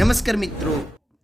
નમસ્કાર મિત્રો.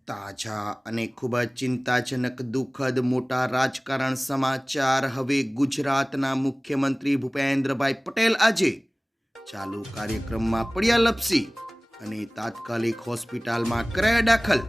તાજા અને ખૂબ જ ચિંતાજનક, દુઃખદ, મોટા રાજકારણ સમાચાર હવે ગુજરાતના મુખ્યમંત્રી ભૂપેન્દ્રભાઈ પટેલ આજે ચાલુ કાર્યક્રમમાં પડ્યા લપસી અને તાત્કાલિક હોસ્પિટલમાં કરાયા દાખલ.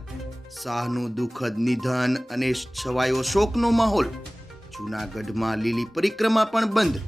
શાહનું દુઃખદ નિધન અને છવાયો શોકનો માહોલ. જૂનાગઢમાં લીલી પરિક્રમા પણ બંધ.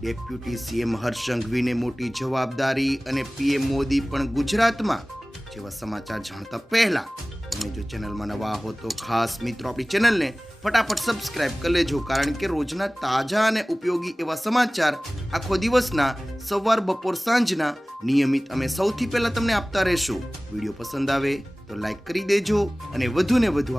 ડેપ્યુટી સીએમ હર્ષ સંઘવીને મોટી જવાબદારી અને પીએમ મોદી પણ ગુજરાતમાં જેવા સમાચાર જાણતા પહેલા તમે જો ચેનલમાં નવા હો તો ખાસ મિત્રો આપણી ચેનલને ફટાફટ સબસ્ક્રાઇબ કરી લેજો, કારણ કે રોજના તાજા અને ઉપયોગી એવા સમાચાર આખો દિવસના, સવાર, બપોર, સાંજના નિયમિત અમે સૌથી પહેલા તમને આપતા રહેશું. વીડિયો પસંદ આવે તો લાઈક કરી દેજો અને વધુ ને વધુ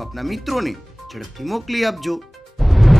આપના મિત્રોને ઝડપથી મોકલી આપજો.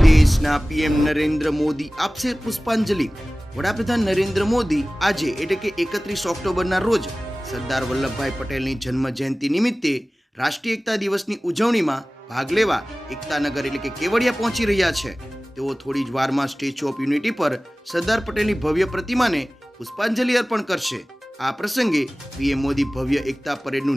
દેશના પીએમ નરેન્દ્ર મોદી આપશે પુષ્પાંજલિ. વડાપ્રધાન નરેન્દ્ર મોદી આજે એટલે કે એકત્રીસ ઓક્ટોબરના રોજ સરદાર વલ્લભભાઈ પટેલની જન્મ જયંતિ નિમિત્તે રાષ્ટ્રીય એકતા દિવસની ઉજવણીમાં ભાગ લેવા એકતાનગર એટલે કે કેવડિયા પહોંચી રહ્યા છે. તેઓ થોડી જ વારમાં સ્ટેચ્યુ ઓફ યુનિટી પર સરદાર પટેલની ભવ્ય પ્રતિમાને પુષ્પાંજલિ અર્પણ કરશે. આ પ્રસંગે પીએમ મોદી ભવ્ય એકતા પરેડનું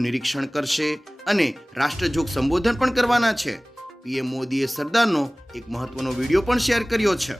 નિરીક્ષણ કરશે અને રાષ્ટ્રજોગ સંબોધન પણ કરવાના છે. પીએમ મોદીએ સરદારનો એક મહત્વનો વીડિયો પણ શેર કર્યો છે.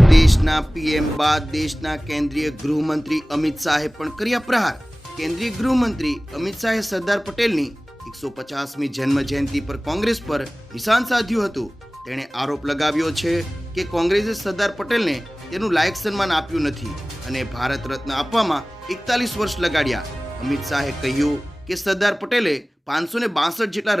દેશના પીએમ બાદ દેશના કેન્દ્રીય ગૃહમંત્રી અમિત શાહે પણ કર્યા પ્રહાર. કેન્દ્રીય ગૃહમંત્રી અમિત શાહે સરદાર પટેલની એકસો પચાસમી જન્મ જયંતિ પર કોંગ્રેસ પર નિશાન સાધ્યું હતું. તેણે આરોપ લગાવ્યો છે કે કોંગ્રેસે સરદાર પટેલને તેનું લાયક સન્માન આપ્યું નથી અને ભારત રત્ન આપવામાં એકતાલીસ વર્ષ લગાડ્યા. અમિત શાહે કહ્યું કે સરદાર પટેલે પાંચસો ને બાસઠ જેટલા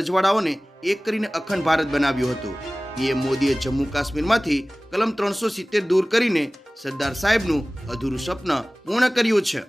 રજવાડાઓને એક કરીને અખંડ ભારત બનાવ્યું હતું. પીએમ મોદીએ જમ્મુ કાશ્મીરમાંથી કલમ ત્રણસો સિત્તેર દૂર કરીને સરદાર સાહેબનું અધૂરું સ્વપ્ન પૂર્ણ કર્યું છે.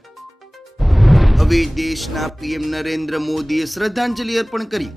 હવે દેશના પીએમ નરેન્દ્ર મોદીએ શ્રદ્ધાંજલિ અર્પણ કરી.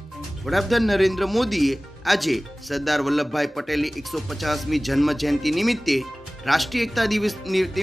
વડાપ્રધાન નરેન્દ્ર મોદીએ આજે સરદાર વલ્લભભાઈ પટેલની એકસો પચાસમી જન્મ જયંતિ નિમિત્તે રાષ્ટ્રીય એકતા દિવસ નિમિત્તે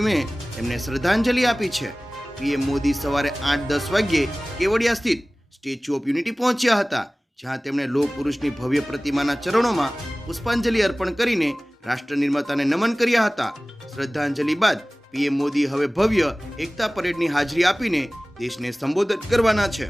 એમને શ્રદ્ધાંજલિ આપી છે. પીએમ મોદી સવારે આઠ દસ વાગ્યે કેવડિયા સ્થિત સ્ટેચ્યુ ઓફ યુનિટી પહોંચ્યા હતા. જ્યાં તેમણે લોહ પુરુષની ભવ્ય પ્રતિમાના ચરણોમાં પુષ્પાંજલિ અર્પણ કરીને રાષ્ટ્ર નિર્માતાને નમન કર્યા હતા. શ્રદ્ધાંજલિ બાદ પીએમ મોદી હવે ભવ્ય એકતા પરેડની હાજરી આપીને દેશને સંબોધન કરવાના છે.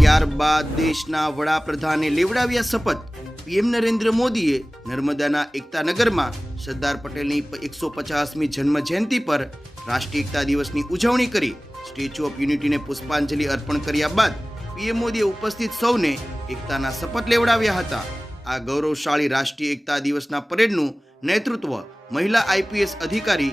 ત્યારબાદ દેશના વડાપ્રધાને લેવડાવ્યા શપથ પીએમ નરેન્દ્ર મોદીએ નર્મદાના એકતાનગરમાં સરદાર પટેલની એકસો પચાસમી જન્મ જયંતિ પર રાષ્ટ્રીય એકતા દિવસની ઉજવણી કરી. સ્ટેચ્યુ ઓફ યુનિટીને પુષ્પાંજલિ અર્પણ કર્યા બાદ પીએમ મોદીએ ઉપસ્થિત સૌને એકતાના શપથ લેવડાવ્યા હતા. આ ગૌરવશાળી રાષ્ટ્રીય એકતા દિવસના પરેડનું નેતૃત્વ મહિલા આઈપીએસ અધિકારી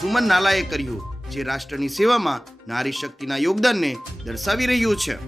સુમન નાલાએ કર્યું, જે રાષ્ટ્રની સેવામાં નારી શક્તિના યોગદાનને દર્શાવી રહ્યું છે.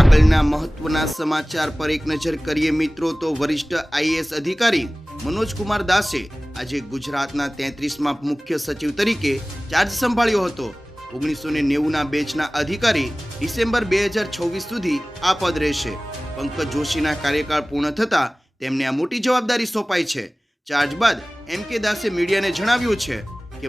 આગળના મહત્વના સમાચાર પર એક નજર કરીએ મિત્રો તો વરિષ્ઠ આઈએએસ અધિકારી મનોજ કુમાર દાસે આજે ગુજરાતના તેત્રીસમાં મુખ્ય સચિવ તરીકે ચાર્જ સંભાળ્યો હતો. ઓગણીસો નેવુંના બેચના અધિકારી ડિસેમ્બર બે હજાર છવ્વીસ સુધી આ પદ રહેશે. પંકજ જોશીના કાર્યકાળ પૂર્ણ થતાં તેમને આ મોટી જવાબદારી સોંપાઈ છે. ચાર્જ બાદ એમ કે દાસે મીડિયાને જણાવ્યું છે કે,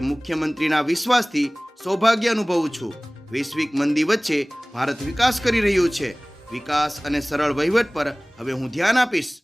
મુખ્યમંત્રીના વિશ્વાસથી સૌભાગ્ય અનુભવું છું. વૈશ્વિક મંદી વચ્ચે ભારત વિકાસ કરી રહ્યું છે. વિકાસ અને સરળ વહીવટ પર હવે હું ધ્યાન આપીશ.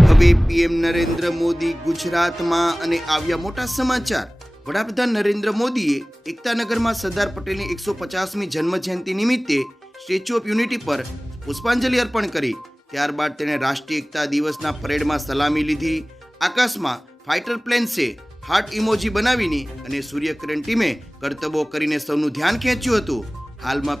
હવે પીએમ નરેન્દ્ર મોદી ગુજરાતમાં અને આવ્યા મોટા સમાચાર. વડાપ્રધાન નરેન્દ્ર મોદીએ એકતાનગરમાં સરદાર પટેલની એકસો પચાસમી જન્મ જયંતિ નિમિત્તે સ્ટેચ્યુ ઓફ યુનિટી પર પુષ્પાંજલિ અર્પણ કરી. ત્યારબાદ તેણે રાષ્ટ્રીય એકતા દિવસના પરેડમાં સલામી લીધી. આકાશમાં ફાઇટર પ્લેન્સે હાર્ટ ઇમોજી બનાવીને અને સૂર્યકિરણ ટીમે કરતબો કરીને સૌનું ધ્યાન ખેંચ્યું હતું. હાલમાં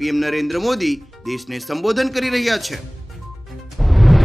પીએમ નરેન્દ્ર મોદી દેશને સંબોધન કરી રહ્યા છે.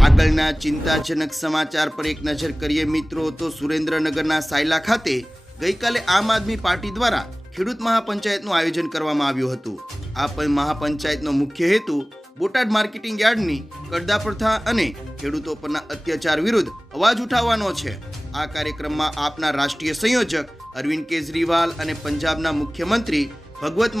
આગળના ચિંતાજનક સમાચાર પર એક નજર કરીએ મિત્રો, તો સુરેન્દ્રનગરના સાયલા ખાતે ગઈકાલે આમ આદમી પાર્ટી દ્વારા ખેડૂત મહાપંચાયતનું આયોજન કરવામાં આવ્યું હતું. આ મહાપંચાયતનો મુખ્ય હેતુ બોટાદ માર્કેટિંગ યાર્ડની કરદા પ્રથા અને ખેડૂતો પરના અત્યાચાર વિરુદ્ધ અવાજ ઉઠાવવાનો છે. આ કાર્યક્રમમાં આપના રાષ્ટ્રીય સંયોજક અરવિંદ કેજરીવાલ અને પંજાબના મુખ્યમંત્રી ભગવત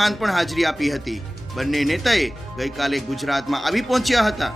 માન પણ હાજરી આપી હતી. બંને નેતાએ ગઈકાલે ગુજરાતમાં આવી પહોંચ્યા હતા.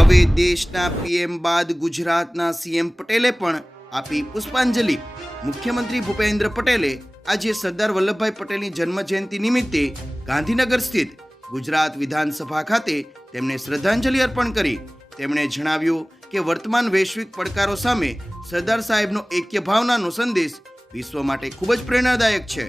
હવે દેશના પીએમ બાદ ગુજરાતના સીએમ પટેલે પણ આપી પુષ્પાંજલિ. મુખ્યમંત્રી ભૂપેન્દ્ર પટેલે આજે સરદાર વલ્લભભાઈ પટેલની જન્મ જયંતિ નિમિત્તે ગાંધીનગર સ્થિત ગુજરાત વિધાનસભા ખાતે તેમને શ્રદ્ધાંજલિ અર્પણ કરી. તેમણે જણાવ્યું કે વર્તમાન વૈશ્વિક પડકારો સામે સરદાર સાહેબનો એક્ય ભાવનાનો સંદેશ વિશ્વ માટે ખૂબ જ પ્રેરણાદાયક છે.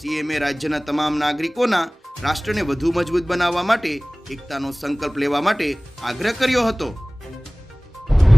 સીએમએ રાજ્યના તમામ નાગરિકોના રાષ્ટ્રને વધુ મજબૂત બનાવવા માટે એકતાનો સંકલ્પ લેવા માટે આગ્રહ કર્યો હતો.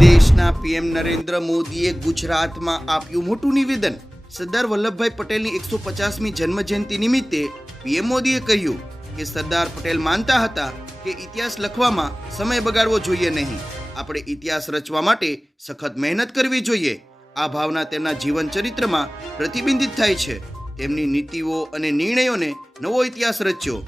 દેશના પીએમ નરેન્દ્ર મોદીએ ગુજરાતમાં આપ્યું મોટું નિવેદન. સરદાર વલ્લભભાઈ પટેલની એકસો પચાસમી જન્મજયંતિ નિમિત્તે પીએમ મોદીએ કહ્યું કે સરદાર પટેલ માનતા હતા કે ઇતિહાસ લખવામાં સમય બગાડવો જોઈએ નહીં. આપણે ઇતિહાસ રચવા માટે સખત મહેનત કરવી જોઈએ. આ ભાવના તેમના જીવન ચરિત્રમાં પ્રતિબિંબિત થાય છે. તેમની નીતિઓ અને નિર્ણયોને નવો ઇતિહાસ રચ્યો.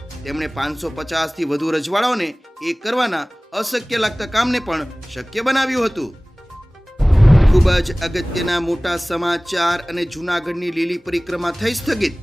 તેમણે પાંચસો પચાસથી વધુ રજવાડાઓને એક કરવાના અશક્ય લાગતા કામને પણ શક્ય બનાવ્યું હતું. ખૂબ જ અગત્યના મોટા સમાચાર અને જૂનાગઢની લીલી પરિક્રમા થઈ સ્થગિત.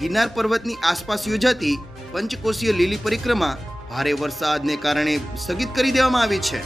ગિરનાર પર્વતની આસપાસ યોજાતી પંચકોશીય લીલી પરિક્રમા ભારે વરસાદને કારણે સ્થગિત કરી દેવામાં આવી છે.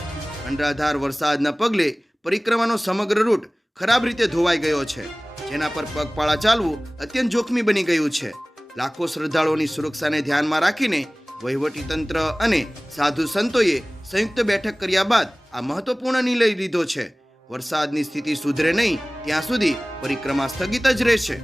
અનરાધાર વરસાદના પગલે પરિક્રમાનો સમગ્ર રૂટ ખરાબ રીતે ધોવાઈ ગયો છે, જેના પર પગપાળા ચાલવું અત્યંત જોખમી બની ગયું છે. લાખો શ્રદ્ધાળુઓની સુરક્ષાને ધ્યાનમાં રાખીને વહીવટી તંત્ર અને સાધુ સંતોએ સંયુક્ત બેઠક કર્યા બાદ આ મહત્વપૂર્ણ નિર્ણય લીધો છે. વરસાદની સ્થિતિ સુધરે નહીં, ત્યાં સુધી પરિક્રમા સ્થગિત જ રહેશે.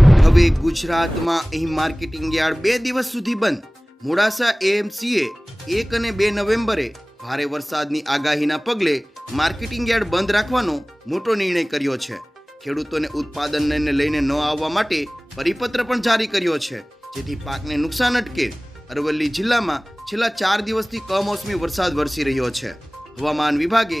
હવે ગુજરાતમાં અહીં માર્કેટિંગ યાર્ડ બે દિવસ સુધી બંધ. મોડાસા એએમસીએ એક અને બે નવેમ્બરે ભારે વરસાદની આગાહીના પગલે માર્કેટિંગ યાર્ડ બંધ રાખવાનો મોટો નિર્ણય કર્યો છે. ખેડૂતોને ઉત્પાદનને લઈને ન આવવા માટે પરિપત્ર પણ જારી કર્યો છે. જેથી પાકને નુકસાન અટકે. અરવલ્લી જિલ્લામાં છેલ્લા ચાર દિવસથી કમોસમી વરસાદ વરસી રહ્યો છે. હવામાન વિભાગે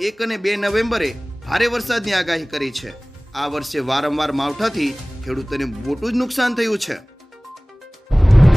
એક અને બે નવેમ્બરે ભારે વરસાદની આગાહી કરી છે. આ વર્ષે વારંવાર માવઠાથી ખેડૂતોને મોટું જ નુકસાન થયું છે.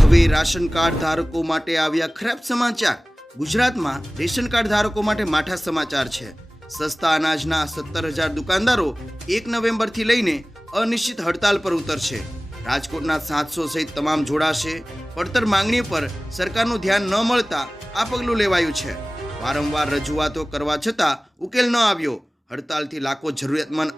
હવે રાશન કાર્ડ ધારકો માટે આવ્યા ખરાબ સમાચાર. ગુજરાતમાં રેશન કાર્ડ ધારકો માટે માઠા સમાચાર છે. સસ્તા અનાજના સત્તર હજાર દુકાનદારો એક નવેમ્બરથી લઈને અનિશ્ચિત હડતાલ પર ઉતરશે. રાજકોટના સાતસો સહિત તમામ જોડાશે. પડતર માંગણી પર સરકારનું ધ્યાન ન મળતા આ પગલું લેવાયું છે. વારંવાર રજૂઆતો કરવા છતાં ઉકેલ ન આવ્યો. હડતાલથી લાખો જરૂરિયાતમંદ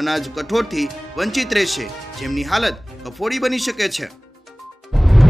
અનાજ કઠોરથી વંચિત રહેશે. જેમની હાલત કફોડી બની શકે છે.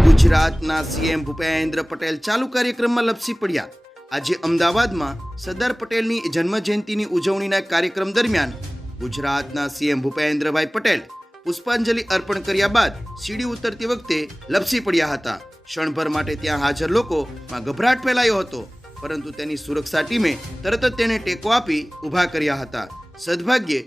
ગુજરાતના સીએમ ભૂપેન્દ્ર પટેલ ચાલુ કાર્યક્રમમાં લપસી પડ્યા. આજે અમદાવાદમાં સરદાર પટેલની જન્મજયંતિની ઉજવણીના કાર્યક્રમ દરમિયાન ગુજરાતના સીએમ ભૂપેન્દ્રભાઈ પટેલ પુષ્પાંજલિ અર્પણ કર્યા બાદ સીડી ઉતરતી વખતે લપસી પડ્યા હતા. ક્ષણભર માટે ત્યાં હાજર લોકોમાં ગભરાટ ફેલાયો હતો, પરંતુ તેની સુરક્ષા ટીમે તરત જ તેને ટેકો આપી ઊભા કર્યા હતા. સદભાગ્યે,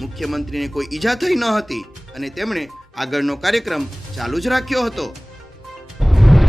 મુખ્યમંત્રીને કોઈ ઈજા થઈ ન હતી અને તેમણે આગળનો કાર્યક્રમ ચાલુ જ રાખ્યો હતો.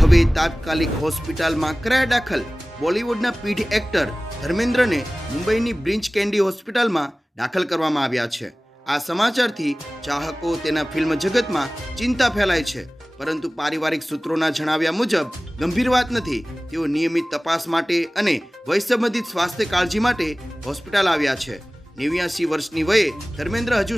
હવે તાત્કાલિક હોસ્પિટલમાં કરાયા દાખલ બોલિવૂડના પીઢ એક્ટર ધર્મેન્દ્રને મુંબઈની બ્રિંચ કેન્ડી હોસ્પિટલમાં દાખલ કરવામાં આવ્યા છે. આ સમાચારથી ચાહકો તેના ફિલ્મ જગતમાં ચિંતા ફેલાય છે. પરંતુ પારિવારિક સૂત્રોના જણાવ્યા મુજબ, ગંભીર વાત નથી. તેઓ નિયમિત તપાસ માટે અને વય સંબંધિત સ્વાસ્થ્ય કાળજી માટે હોસ્પિટલ આવ્યા છે. નેવ્યાસી વર્ષની વયે ધર્મેન્દ્ર હજુ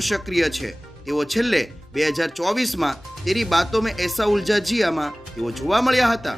સક્રિય છે. તેઓ છેલ્લે બે હજાર ચોવીસમાં તેરી બાતો મેં એસા ઉલઝા જીયામાં તેઓ જોવા મળ્યા હતા.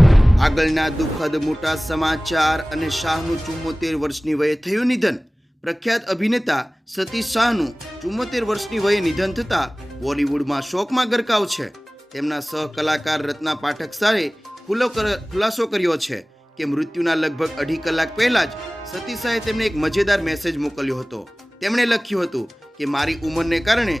આગળના દુઃખદ મોટા સમાચાર અને શાહનું ચુમ્મોતેર વર્ષની વયે થયું નિધન. પ્રખ્યાત અભિનેતા સતીશ શાહનું ચુમ્મોતેર વર્ષની વયે નિધન થતાં બોલિવૂડમાં શોકમાં ગરકાવ છે. તેમના સહકલાકાર રત્ના પાઠક સારે ખુલ્લો ખુલાસો કર્યો છે કે મૃત્યુના લગભગ અઢી કલાક પહેલા જ સતીશ શાહે તેમને એક મજેદાર મેસેજ મોકલ્યો હતો. તેમણે લખ્યું હતું કે, મારી ઉંમરને કારણે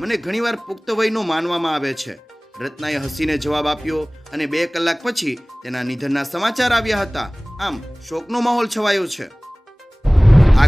મને ઘણીવાર પુખ્ત વયનો માનવામાં આવે છે. રત્નાએ હસીને જવાબ આપ્યો અને બે કલાક પછી તેના નિધનના સમાચાર આવ્યા હતા. આમ શોકનો માહોલ છવાયો છે.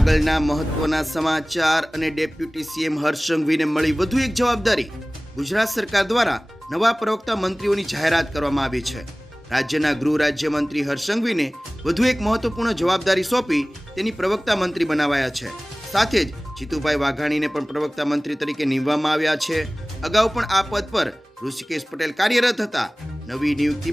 આગળના મહત્વના સમાચાર અને ડેપ્યુટી સીએમ હર્ષંઘવીને મળી વધુ એક જવાબદારી. ગુજરાત સરકાર દ્વારા નવા પ્રવક્તા મંત્રીઓની જાહેરાત કરવામાં આવી છે. રાજ્યના ગૃહ રાજ્યમંત્રી હર્ષંઘવીને વધુ એક મહત્વપૂર્ણ જવાબદારી સોંપી તેની પ્રવક્તા મંત્રી બનાવાયા છે. સાથે જ જીતુભાઈ વાઘાણીને પણ પ્રવક્તા મંત્રી તરીકે નીમવામાં આવ્યા છે. અગાઉ પણ આ પદ પર ઋષિકેશ પટેલ કાર્યરત હતા. નવી નિયુક્તિ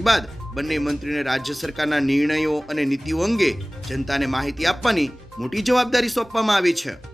બાદ બંને મંત્રીને રાજ્ય સરકારના નિર્ણયો અને નીતિઓ અંગે જનતાને માહિતી આપવાની મોટી જવાબદારી સોંપવામાં આવી છે.